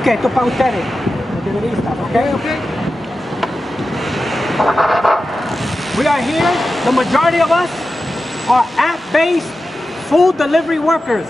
Ok, esto es para ustedes, los ok? We are here, the majority of us are app-based food delivery workers.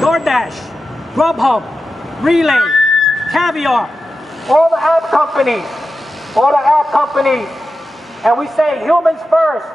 DoorDash, Grubhub, Relay, Caviar, all the app companies, all the app companies. And we say humans first,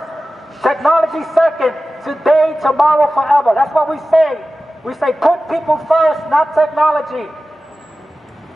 technology second, today, tomorrow, forever. That's what we say. We say put people first, not technology.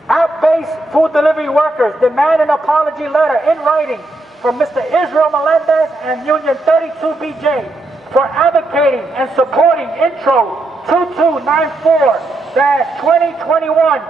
App-based food delivery workers demand an apology letter in writing from Mr. Israel Melendez and Union 32BJ for advocating and supporting Intro 2294-2021.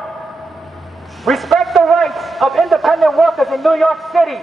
Respect the rights of independent workers in New York City.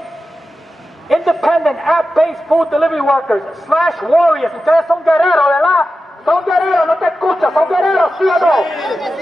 Independent app-based food delivery workers slash warriors. Ustedes son guerreros, ¿verdad? Son guerreros, no te escuchas. Son guerreros, ¿sí o no?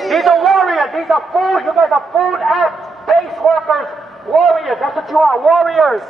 These are warriors. These are food. You guys are food app-based workers. Warriors. That's what you are. Warriors.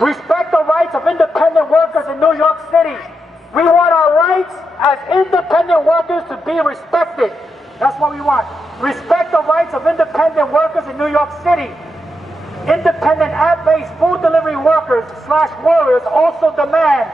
Respect the rights of independent workers in New York City. We want our rights as independent workers to be respected. That's what we want. Respect the rights of independent workers in New York City. Independent app-based food delivery workers slash warriors also demand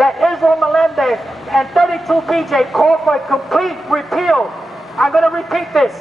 that Israel Melendez and 32BJ call for a complete repeal. I'm going to repeat this.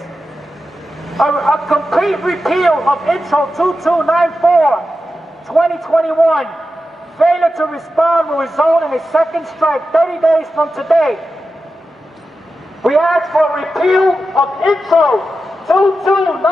A, a complete repeal of Intro 2294 2021. Failure to respond will result in a second strike 30 days from today. We ask for a repeal of Intro 2294.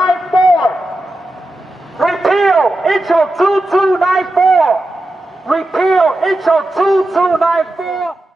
Repeal Intro 2294. Repeal Intro 2294.